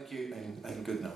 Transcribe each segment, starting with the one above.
Thank you and, and good night.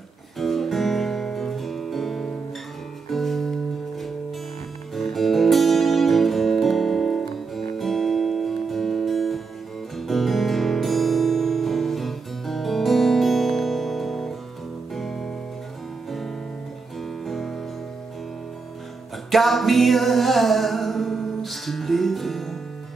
I got me a house to live in,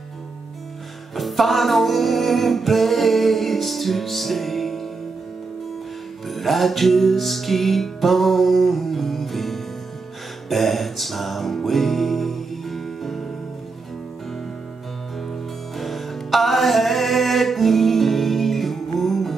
a fine old place to stay, I just keep on moving. That's my way. I had me a woman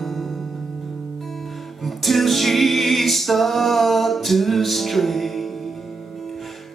until she started to stray.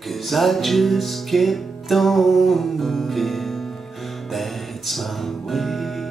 Cause I just kept on moving, that's my way.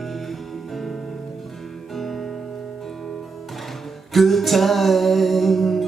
Good times,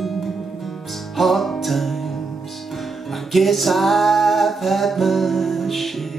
hard times, I guess I've had my share.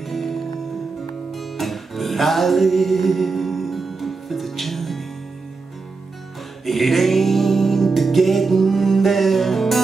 But I live for the journey, it ain't the getting there.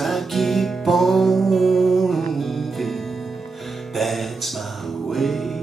I keep on moving That's my way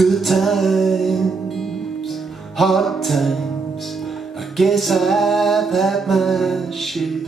Good times, hard times, I guess I've had my share.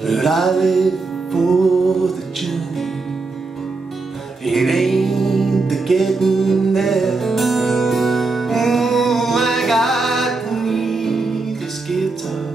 But I live for the journey, it ain't the getting there. Ooh, I got me this guitar,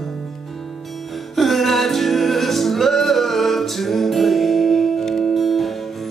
and I just love to play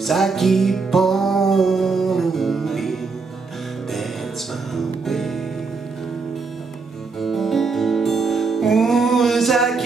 I keep on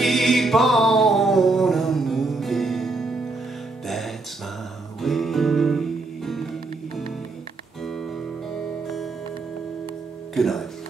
keep on a moving, that's my way. Good night.